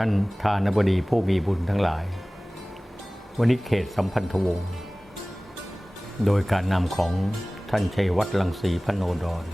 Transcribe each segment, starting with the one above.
ท่านทานบดีผู้มีบุญทั้งหลาย วันนี้เขตสัมพันธวงศ์ โดยการนำของท่านชัยวัฒน์ลังสีพโนดร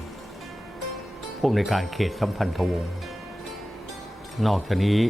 ผู้ในการเขตสัมพันธวงศ์ นอกจากนี้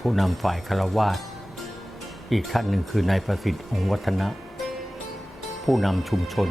ผู้นำฝ่ายคารวาสอีกท่านหนึ่งคือนายประสิทธิ์องค์วัฒนะ ผู้นำชุมชน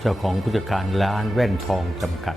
เจ้าของผู้จัดการร้านแว่นทองจำกัด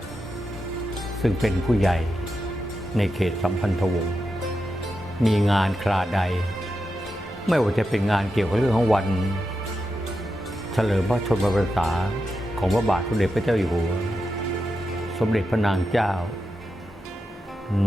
ซึ่งเป็นผู้ใหญ่ ในเขตสัมพันธวงศ์มีงานคราใด ไม่ว่าจะเป็นงานเกี่ยวกับเรื่องของวัน เฉลิมพระชนมพรรษาของพระบาทสมเด็จพระเจ้าอยู่หัว สมเด็จพระนางเจ้า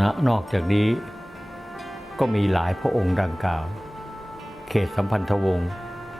ณนอกจากนี้ก็มีหลายพระองค์ดังกล่าว เขตสัมพันธวงศ์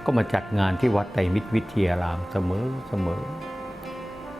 ก็มาจัดงานที่วัดไตรมิตรวิทยารามเสมอเสมอ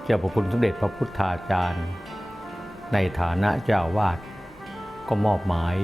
เจ้าพระคุณสมเด็จพระพุทธาจารย์ ในฐานะเจ้าวาด ก็มอบหมาย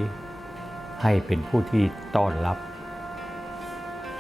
ให้เป็นผู้ที่ต้อนรับ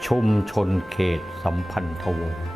ชุมชนเขตสัมพันธวงศ์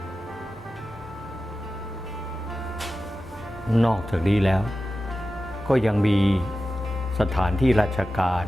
นอกจากนี้แล้ว ก็ยังมีสถานที่ราชการ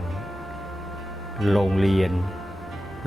โรงเรียน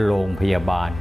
โรงพยาบาล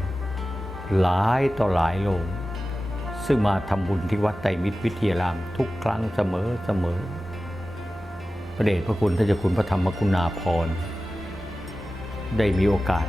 หลายต่อหลายโรงซึ่งมาทำบุญที่วัดไตรมิตรวิทยารามทุกครั้งเสมอเสมอ พระเดชพระคุณท่านเจ้าคุณพระธรรมกุณาภรณ์ได้มีโอกาส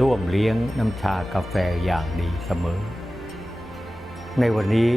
ร่วมเลี้ยงน้ำชากาแฟอย่างดีเสมอ ในวันนี้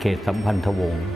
เขตสัมพันธวงศ์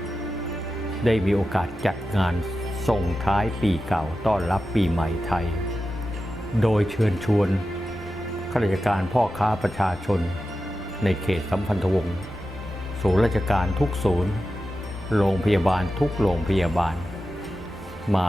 ได้มีโอกาสจัดงานส่งท้ายปีเก่าต้อนรับปีใหม่ไทย โดยเชิญชวนข้าราชการพ่อค้าประชาชน ในเขตสัมพันธวงศ์ศูนย์ราชการทุกศูนย์ โรงพยาบาลทุกโรงพยาบาล มา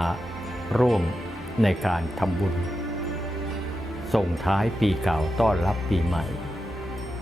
ร่วมในการทำบุญ ส่งท้ายปีเก่าต้อนรับปีใหม่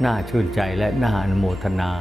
น่าชื่นใจและน่าอนุโมทนา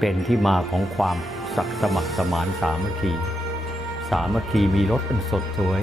เป็นที่มาของความสักสมัครสมานสามัคคี สามัคคีมีรสอันสดสวย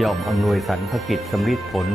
ย่อมอำนวยสรรพกิจสำริดผล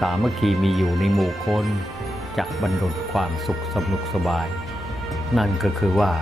สามัคคีมีอยู่ในหมู่คนจักบรรลุความสุขสนุกสบาย นั่นก็คือว่า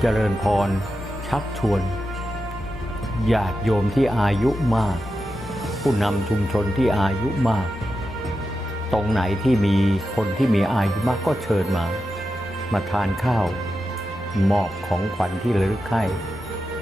เจริญพรชักชวน ญาติโยมที่อายุมาก ผู้นำชุมชนที่อายุมาก ตรงไหนที่มีคนที่มีอายุมากก็เชิญมา มาทานข้าวมอบของขวัญที่ระลึกให้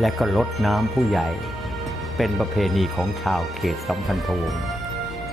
และก็ลดน้ำผู้ใหญ่ เป็นประเพณีของชาวเขตสัมพันธวงศ์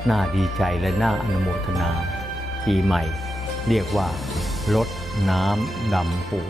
น่าดีใจและน่าอนุโมทนา ปีใหม่ เรียกว่าลดน้ำดำหัว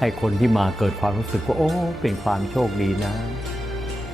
ให้คนที่มาเกิดความรู้สึกว่าโอ้เป็นความโชคดีนะ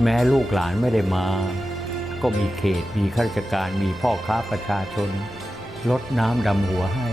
แม้ลูกหลานไม่ได้มา ก็มีเขตมีข้าราชการมีพ่อค้าประชาชนลดน้ำดำหัวให้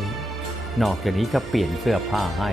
นอกจากนี้ก็เปลี่ยนเสื้อผ้าให้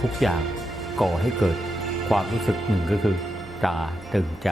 ทุกอย่างก่อให้เกิดความรู้สึกหนึ่งก็คือตาตึงใจ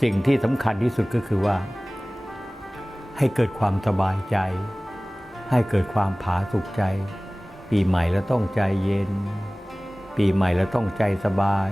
สิ่งที่สำคัญที่สุดก็คือว่า ให้เกิดความสบายใจ ให้เกิดความผาสุกใจ ปีใหม่แล้วต้องใจเย็น ปีใหม่แล้วต้องใจสบาย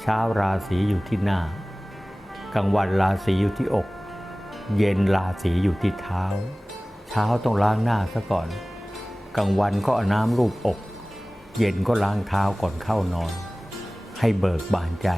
เช้าราศีอยู่ที่หน้า กลางวันราศีอยู่ที่อก เย็นราศีอยู่ที่เท้า เช้าต้องล้างหน้าซะก่อน กลางวันก็อาน้ำรูปอก เย็นก็ล้างเท้าก่อนเข้านอน ให้เบิกบานใจ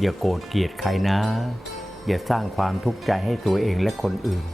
อย่าโกรธเกลียดใครนะ อย่าสร้างความทุกข์ใจให้ตัวเองและคนอื่น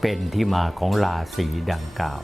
เป็นที่มาของราศีดังกล่าว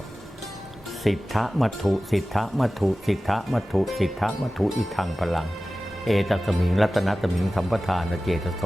สิทธะมัทุสิทธะมัทุสิทธะมัทุสิทธะมัทุอิทังพลัง เอตัสมิงรัตนตมิงธรรมปทานเจตโส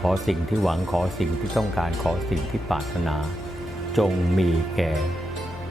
ขอสิ่งที่หวังขอสิ่งที่ต้องการขอสิ่งที่ปรารถนา จงมีแก่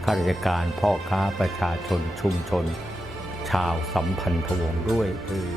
ข้าราชการพ่อค้าประชาชนชุมชน ชาวสัมพันธวงศ์ด้วยคือ